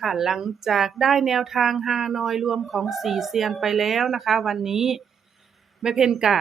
ค่ะ หลังจากได้แนวทางฮานอยรวมของสี่เซียนไปแล้วนะคะ วันนี้แม่เพนกะ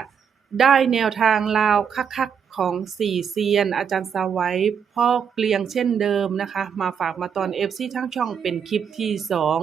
ได้แนวทางลาวคักๆของสี่เซียน อาจารย์สวัยพ่อเกลียงเช่นเดิมนะคะ มาฝากมาตอนเอฟซีทั้งช่องเป็นคลิปที่สอง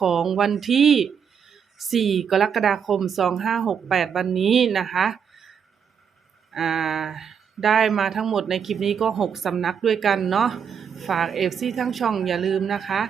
ของวันที่ 4 กรกฎาคม 2568 วันนี้นะคะอ่าได้มาทั้งหมดในคลิปนี้ก็ 6 สำนักด้วยกันเนาะ ฝากเอฟซีทั้งช่องอย่าลืมนะคะ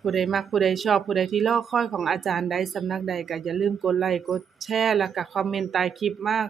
ผู้ใดมักผู้ใดชอบผู้ใดที่ลอกค่อยของอาจารย์ใดสำนักใดก็อย่าลืมกดไลค์กดแชร์แล้วก็คอมเมนต์ใต้คลิปมาก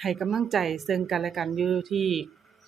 ให้กำลังใจซึ่งกันและกันอยู่ที่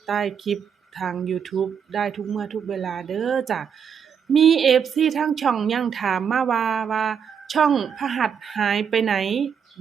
ใต้คลิปทาง YouTube ได้ทุกเมื่อทุกเวลาเด้อจ้ะมีเอฟซีทั้งช่องยังถามมาว่าว่าช่องพหัสหายไปไหน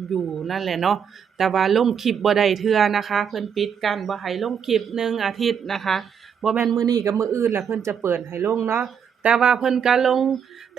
อยู่นั่นแหละเนาะแต่ว่าลงคลิปบ่ได้เทื่อนะคะ เพิ่นปิดกันบ่ให้ลงคลิปหนึ่งอาทิตย์นะคะ บ่แม่นมื้อนี้กับมื้ออื่นแล้วเพิ่นจะเปิดให้ลงเนาะแต่ว่าเพิ่นก็ลง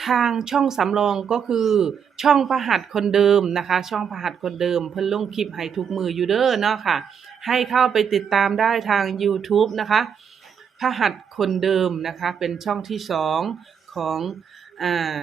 ทางช่องสำรองก็คือช่องพหัสคนเดิมนะคะ ช่องพหัสคนเดิม เพิ่นลงคลิปให้ทุกมืออยู่เด้อเนาะค่ะ ให้เข้าไปติดตามได้ทาง YouTube นะคะพหัสคนเดิมนะคะ เป็นช่องที่สองของอ่า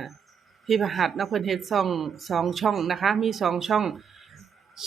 พี่พหัสนะเพิ่นเฮ็ดช่องสองช่องนะคะ มีสองช่อง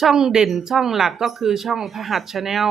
ช่องเด่นช่องหลักก็คือช่องพหัสชาแนล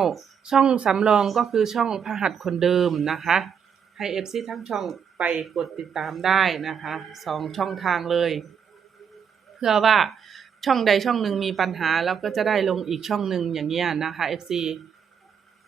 ช่องสำรองก็คือช่องพหัสคนเดิมนะคะ ให้เอฟซีทั้งช่องไปกดติดตามได้นะคะสองช่องทางเลย เพื่อว่าช่องใดช่องหนึ่งมีปัญหาแล้วก็จะได้ลงอีกช่องหนึ่งอย่างเงี้ยนะคะ FC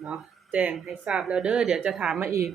เนาะแจ้งให้ทราบแล้วเด้อเดี๋ยวจะถามมาอีก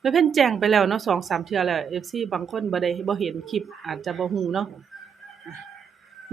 ไม่เพิ่นแจ้งไปแล้วเนาะสองสามเทื่อแล้ว FC บางคนบ่ได้บ่เห็นคลิปอาจจะบ่ฮู้เนาะ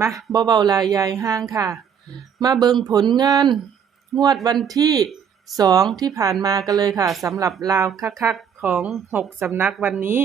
มาบ่เบาลายยายห้างค่ะ มาเบิ่งผลงาน งวดวันที่สองที่ผ่านมากันเลยค่ะสำหรับลาวคักๆของหกสำนักวันนี้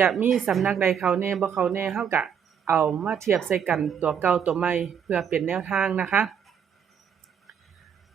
จะมีสำนักใดเขาแน่บ่เขาแน่เฮากะเอามาเทียบใส่กันตัวเก่าตัวใหม่เพื่อเป็นแนวทางนะคะ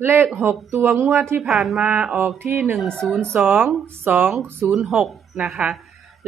เลขหกตัวงวดที่ผ่านมาออกที่หนึ่งศูนย์สองสองศูนย์หกนะคะ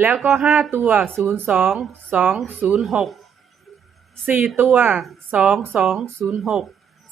แล้วก็ห้าตัวศูนย์สองสองศูนย์หกสี่ตัวสองสองศูนย์หก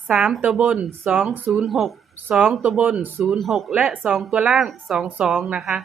สามตัวบนสองศูนย์หกสองตัวบนศูนย์หกและสองตัวล่างสองสองนะคะ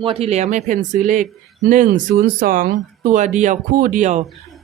งวดที่แล้วไม่เพนซื้อเลขหนึ่งศูนย์สองตัวเดียวคู่เดียว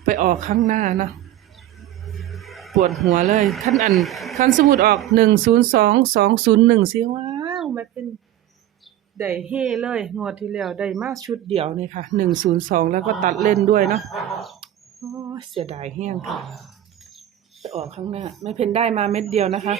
ไปออกข้างหน้านะปวดหัวเลยขั้นอันขั้นสมุดออกหนึ่งศูนย์สองสองศูนย์หนึ่งสิว้าวไม่เป็นได้เฮ่เลยงวดที่แล้วได้มาชุดเดียวนี่ค่ะหนึ่งศูนย์สองแล้วก็ตัดเล่นด้วยเนาะเสียดายแห้งค่ะ ไปออกข้างหน้าไม่เพนได้มาเม็ดเดียวนะคะ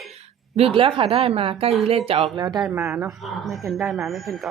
ดึกแล้วค่ะได้มาใกล้เลขจะออกแล้วได้มาเนาะไม่เพนได้มาไม่เพนก็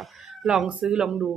ลองซื้อลองดู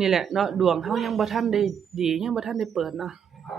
นี่แหละเนาะดวงเขายังบ่ทันได้ดียังบ่ทันได้เปิดเนาะ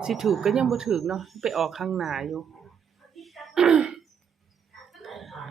สิถูกก็ยังบ่ถูกเนาะไปออกข้างหน้าอยู่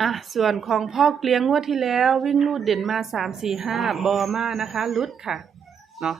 อะส่วนของพ่อเกลียงงวดที่แล้ว วิ่งลูดเด่นมาสามสี่ห้าบอมานะคะลุดค่ะเนาะ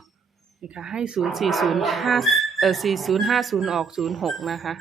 นี่ค่ะให้ศูนย์สี่ศูนย์ห้าเออสี่ศูนย์ห้าศูนย์ออกศูนย์หกนะคะ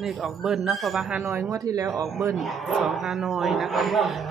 เลขออกเบิ้ลเนาะเพราะว่าฮานอยงวดที่แล้วออกเบิ้ลสองฮานอยนะคะ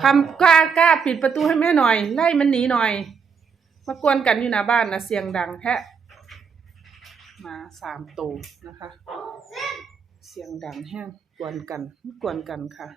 คำกล้ากล้าปิดประตูให้แม่หน่อย ไล่มันหนีหน่อยมากวนกันอยู่หน้าบ้านนะเสียงดังแท้มาสามตูนะคะ เสียงดังแห้งกวนกันกวนกันค่ะ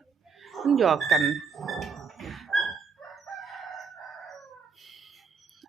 มันหยอกกัน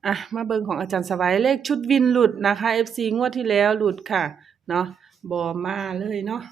อะมาเบิงของอาจารย์สบายเลขชุดวินหลุดนะคะ FC งวดที่แล้วหลุดค่ะ เนาะบอมาเลยเนาะ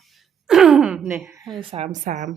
เนี่ยให้สามสาม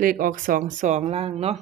เลขออกสองสองล่างเนาะ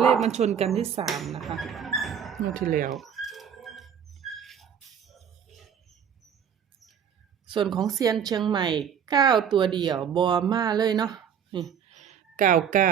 เลขมันชนกันที่สามนะคะงวดที่แล้ว ส่วนของเซียนเชียงใหม่เก้าตัวเดียวบอมาเลยเนาะเก้าเก้า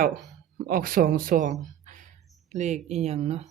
ออกสองสองเลขอีหยังเนาะ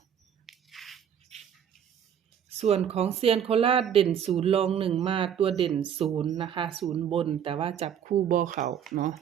ส่วนของเซียนโคราชเด่นศูนย์ลองหนึ่งมาตัวเด่นศูนย์นะคะศูนย์บนแต่ว่าจับคู่บอเขาเนาะ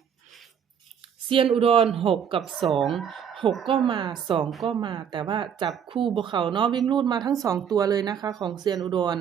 เซียนอุดรหกกับสองหกก็มาสองก็มา แต่ว่าจับคู่บอเขาเนาะวิ่งรูดมาทั้งสองตัวเลยนะคะ ของเซียนอุดร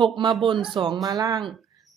หกมาบนสองมาล่าง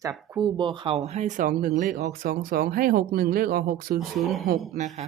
จับคู่บอเขาให้สองหนึ่งเลขออกสองสองให้หกหนึ่งเลขออกหกศูนย์ศูนย์หกนะคะ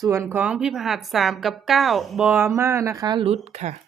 ส่วนของพี่พหัสสามกับเก้าบอมานะคะลุดค่ะอะ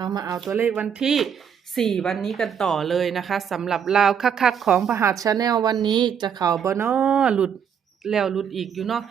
เอามาเอาตัวเลขวันที่สี่วันนี้กันต่อเลยนะคะสำหรับลาวคักๆของพหัสชาแนลวันนี้จะเข่าบนอหลุดแล้วหลุดอีกอยู่เนาะ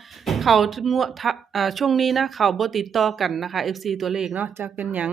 เขางวดท่าช่วงนี้นะเข่าบติดต่อกันนะคะ FC ตัวเลขเนาะจะเป็นหยัง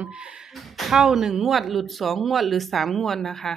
เข้าหนึ่งงวดหลุดสองงวดหรือสามงวดนะคะ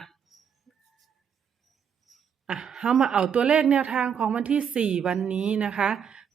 อะเรามาเอาตัวเลขแนวทางของวันที่ 4 วันนี้นะคะ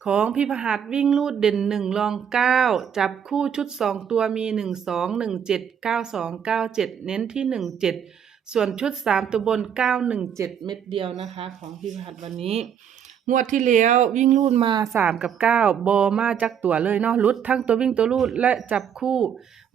ของพี่พหัสวิ่งลูดเด่น1รอง9จับคู่ชุด2ตัวมี1 2 1 7 9 2 9 7เจ็ดเก้าสองเก้าเจ็ดเน้นที่1 7ส่วนชุด3ตัวบน9 1 7เจ็ดเม็ดเดียวนะคะ ของพี่พหัสวันนี้ งวดที่แล้ววิ่งลูดมา3กับ9บอมาจักตัวเลยเนาะลุดทั้งตัววิ่งตัวลูดและจับคู่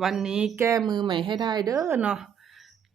วันนี้แก้มือใหม่ให้ได้เด้อเนาะ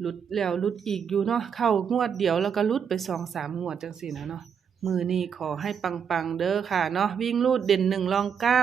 ลุดแล้วลุดอีกอยู่เนาะเข้างวดเดียวแล้วก็ลุดไปสองสามงวดจังสินะเนาะ มือนี้ขอให้ปังๆเด้อค่ะเนาะวิ่งลูดเด่นหนึ่งรองเก้า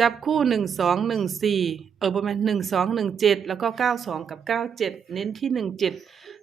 จับคู่หนึ่งสองหนึ่งสี่เออประมาณหนึ่งสองหนึ่งเจ็ดแล้วก็เก้าสองกับเก้าเจ็ดเน้นที่หนึ่งเจ็ด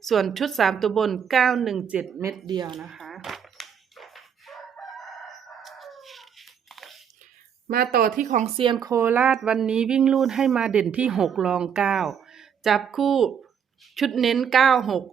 ส่วนชุดสามตัวบนเก้าหนึ่งเจ็ดเม็ดเดียวนะคะ มาต่อที่ของเซียนโคราชวันนี้วิ่งลูดให้มาเด่นที่หกรองเก้าจับคู่ชุดเน้นเก้าหก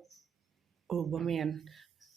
โอ้บแมน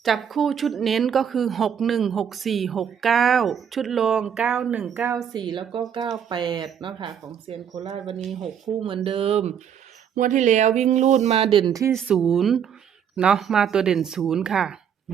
จับคู่ชุดเน้นก็คือหกหนึ่งหกสี่หกเก้าชุดรองเก้าหนึ่งเก้าสี่แล้วก็เก้าแปดเนาะค่ะของเซียนโคราชวันนี้หกคู่เหมือนเดิมงวดที่แล้ววิ่งลูดมาเด่นที่ศูนย์เนาะมาตัวเด่นศูนย์ค่ะ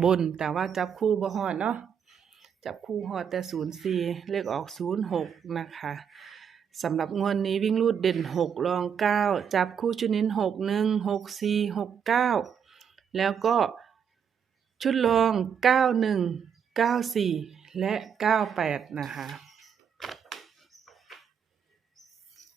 บนแต่ว่าจับคู่บ่ฮอดเนาะจับคู่ฮอดแต่ศูนย์สี่เลขออกศูนย์หกนะคะสำหรับงวดนนี้วิ่งรูดเด่นหกรองเก้าจับคู่ชุดเน้นหกหนึ่งหกสี่หกเก้าแล้วก็ ชุดลอง 9194 และ 98 นะคะ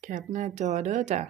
แคปหน้าจอเด้อจ้ะ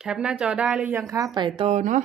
แคปหน้าจอได้หรือยังคะไปต่อเนาะ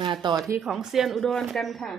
มาต่อที่ของเซียนอุดรกันค่ะ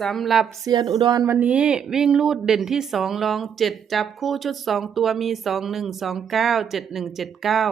สำหรับเซียนอุดรวันนี้วิ่งลูดเด่นที่สองรองเจ็ดจับคู่ชุดสองตัวมีสองหนึ่งสองเก้าเจ็ดหนึ่งเจ็ดเก้า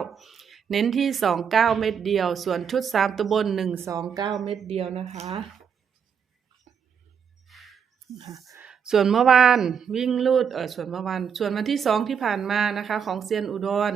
เน้นที่สองเก้าเม็ดเดียว ส่วนชุดสามตัวบนหนึ่งสองเก้าเม็ดเดียวนะคะ ส่วนเมื่อวานวิ่งลูดเออส่วนเมื่อวานส่วนวันที่สองที่ผ่านมานะคะ ของเซียนอุดร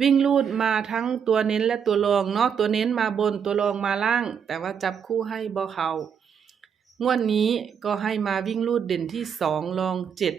วิ่งลูดมาทั้งตัวเน้นและตัวรองเนาะตัวเน้นมาบนตัวรองมาล่าง แต่ว่าจับคู่ให้บอเขางวดนี้ก็ให้มาวิ่งลูดเด่นที่สองรองเจ็ด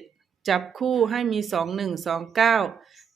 จับคู่ให้มีสองหนึ่งสองเก้า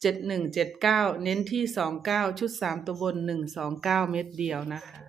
เจ็ดหนึ่งเจ็ดเก้าเน้นที่สองเก้าชุดสามตัวบนหนึ่งสองเก้าเม็ดเดียวนะคะ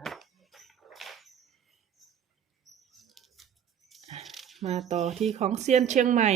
มาต่อที่ของเซียนเชียงใหม่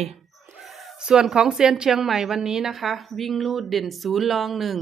ส่วนของเซียนเชียงใหม่วันนี้นะคะ วิ่งลูดเด่นศูนย์รองหนึ่ง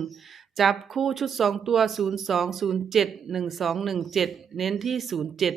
จับคู่ชุดสองตัวศูนย์สองศูนย์เจ็ดหนึ่งสองหนึ่งเจ็ดเน้นที่ศูนย์เจ็ด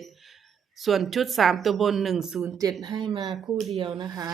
ส่วนชุดสามตัวบนหนึ่งศูนย์เจ็ดให้มาคู่เดียวนะคะ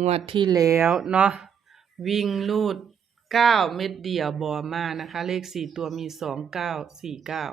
งวดที่แล้วเนาะวิ่งลูดเก้าเม็ดเดียวบอมานะคะ เลขสี่ตัวมีสองเก้าสี่เก้า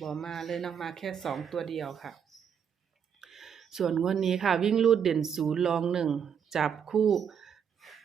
บอมาเลยนะมาแค่สองตัวเดียวค่ะ ส่วนงวดนนี้ค่ะ วิ่งลูดเด่นศูนย์รองหนึ่งจับคู่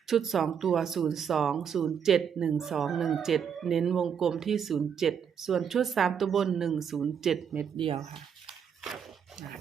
ชุดสองตัวศูนย์สองศูนย์เจ็ดหนึ่งสองหนึ่งเจ็ดเน้นวงกลมที่ศูนย์เจ็ดส่วนชุดสามตัวบนหนึ่งศูนย์เจ็ดเม็ดเดียวค่ะ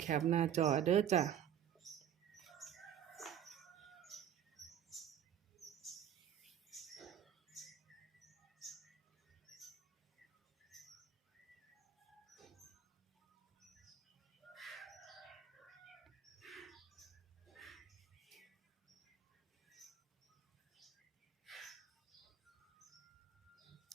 แคปหน้าจอเด้อจ้ะ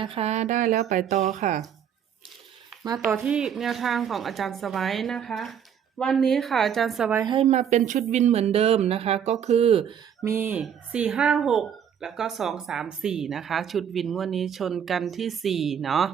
นะคะ ได้แล้วไปต่อค่ะ มาต่อที่แนวทางของอาจารย์สวัยนะคะ วันนี้ค่ะอาจารย์สวัยให้มาเป็นชุดวินเหมือนเดิมนะคะ ก็คือมีสี่ห้าหกแล้วก็สองสามสี่นะคะ ชุดวินวันนี้ชนกันที่สี่เนาะ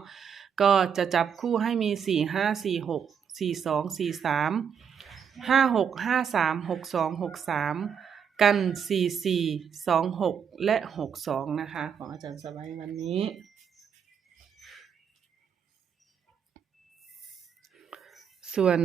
ก็จะจับคู่ให้มีสี่ห้าสี่หกสี่สองสี่สามห้าหกห้าสามหกสองหกสาม กันสี่สี่สองหกและหกสองนะคะ ของอาจารย์สบายวันนี้ ส่วน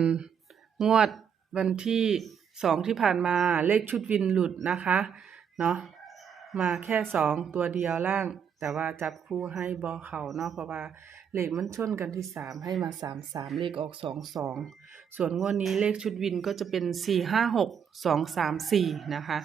งวดวันที่สองที่ผ่านมาเลขชุดวินหลุดนะคะ เนาะมาแค่สองตัวเดียวล่าง แต่ว่าจับคู่ให้บอเขาเนาะเพราะว่า เลขมันชนกันที่สามให้มาสามสามเลขออกสองสองส่วนงวดนี้เลขชุดวินก็จะเป็นสี่ห้าหกสองสามสี่นะคะ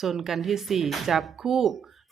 ส่วนกันที่สี่จับคู่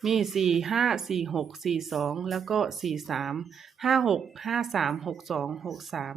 มีสี่ห้าสี่หกสี่สองแล้วก็สี่สามห้าหกห้าสามหกสองหกสาม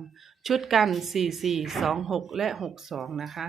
ชุดกันสี่สี่สองหกและหกสองนะคะ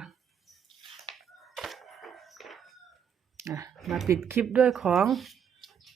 มาปิดคลิปด้วยของ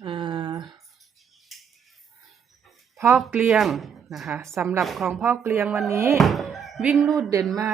อา พ่อเกลียงนะคะสำหรับของพ่อเกลียงวันนี้ วิ่งลูดเดนมา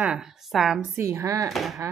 สามสี่ห้านะคะ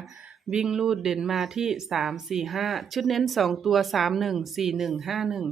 วิ่งลูดเด่นมาที่สามสี่ห้าชุดเน้นสองตัวสามหนึ่งสี่หนึ่งห้าหนึ่ง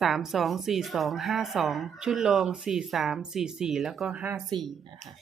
สามสองสี่สองห้าสองชุดรองสี่สามสี่สี่แล้วก็ห้าสี่นะคะ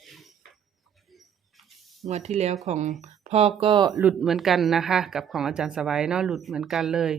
งวดที่แล้วของพ่อก็หลุดเหมือนกันนะคะ กับของอาจารย์สบายเนาะหลุดเหมือนกันเลย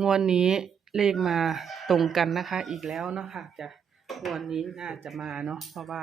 งวดนี้เลขมาตรงกันนะคะ อีกแล้วเนาะค่ะจะ งวดนี้น่าจะมาเนาะเพราะว่า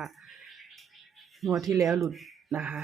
งวดที่แล้วหลุดนะคะ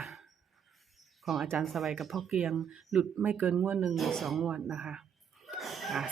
ของอาจารย์สวัยกับพ่อเกียง หลุดไม่เกินงวดหนึ่งหรือสองงวดนะคะ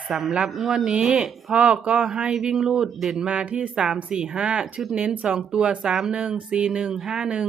สำหรับงวดนี้พ่อก็ให้วิ่งลูดเด่นมาที่สามสี่ห้าชุดเน้นสองตัวสามหนึ่งสี่หนึ่งห้าหนึ่ง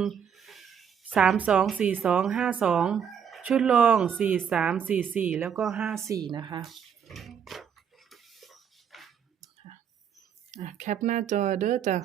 สามสองสี่สองห้าสองชุดรองสี่สามสี่สี่แล้วก็ห้าสี่นะคะ แคปหน้าจอเด้อจ้ะ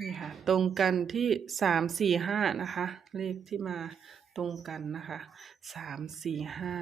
นี่ค่ะ ตรงกันที่สามสี่ห้านะคะ เลขที่มาตรงกันนะคะสามสี่ห้า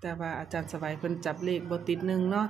แต่ว่าอาจารย์สบายเพิ่นจับเลขบติดหนึ่งเนาะ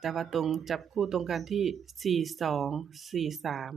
แต่ว่าตรงจับคู่ตรงกันที่สี่สองสี่สาม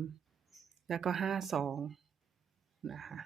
แล้วก็ห้าสองนะคะ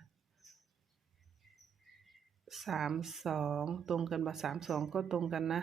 สามสองตรงกันบ่สามสองก็ตรงกันนะ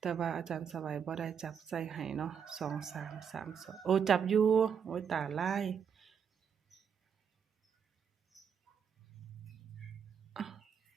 แต่ว่าอาจารย์สบายบ่ได้จับใส่ให้เนาะสองสามสามสองโอ้จับอยู่โอ้ยตาไล่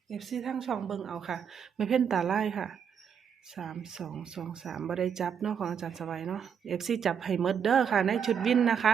เอฟซีทั้งช่องเบิงเอาค่ะ ไม่เพ่นตาไล่ค่ะสามสองสองสามบ่ได้จับเนาะของอาจารย์สบายเนาะเอฟซีจับให้เมดเดอร์ค่ะ ในชุดวินนะคะ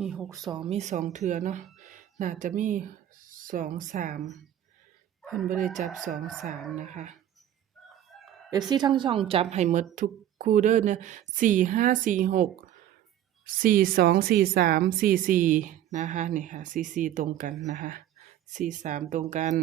มีหกสองมีสองเทือเนาะน่าจะมีสองสามเพิ่นบ่ได้จับสองสามนะคะเอฟซีทั้งช่องจับให้หมดทุกคู่เด้อเนี่ยสี่ห้าสี่หกสี่สองสี่สามสี่สี่นะคะนี่ค่ะสี่สี่ตรงกันนะคะสี่สามตรงกัน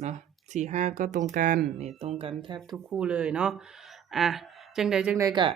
เนาะสี่ห้าก็ตรงกันนี่ตรงกันแทบทุกคู่เลยเนาะอะจังใดจังใดกะ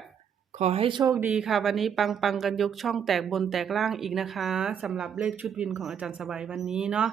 ขอให้โชคดีค่ะ วันนี้ปังปังกันยกช่องแตกบนแตกล่างอีกนะคะสำหรับเลขชุดวินของอาจารย์สบายวันนี้เนาะ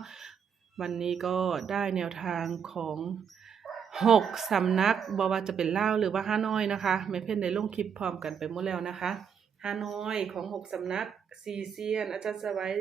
วันนี้ก็ได้แนวทางของหกสำนักบอกว่าจะเป็นเล่าหรือว่าฮานอยนะคะไม่เพ่นในลงคลิปพร้อมกันไปหมดแล้วนะคะฮานอยของหกสำนักซีเซียน อาจารย์สบาย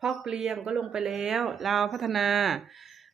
พ่อเกลียงก็ลงไปแล้วลาวพัฒนา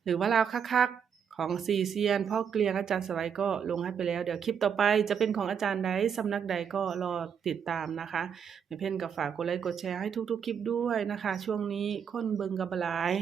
หรือว่าลาวคักๆ ของซีเซียนพ่อเกลียงอาจารย์สวัยก็ลงให้ไปแล้ว เดี๋ยวคลิปต่อไปจะเป็นของอาจารย์ใดสำนักใดก็รอติดตามนะคะแม่เพ่นกับฝากกดไลค์กดแชร์ให้ทุกๆคลิปด้วยนะคะ ช่วงนี้คนเบิงกับบหลาย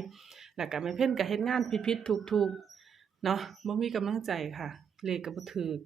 แล้วก็แม่เพ่นกับเฮ็ดงานผิดๆถูกๆเนาะบ่มีกำลังใจค่ะ เลขก็บ่ถูก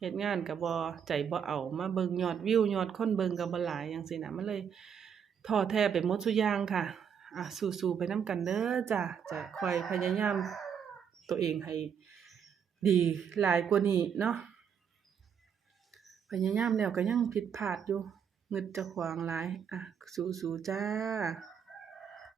เฮ็ดงานก็บ่ใจบ่เอามาเบิ่งยอดวิวยอดคนเบิ่งก็บ่หลายจังซี่นะมันเลยท้อแท้ไปหมดทุกอย่างค่ะอะสู้ๆไปนํกันเด้อจ้ะจะคอยพยายาม ตัวเองให้ดีหลายกว่านี้เนาะพยายามแล้วก็ยังผิดพลาดอยู่เงินจะขวางหลาย อะ สู้ๆจ้า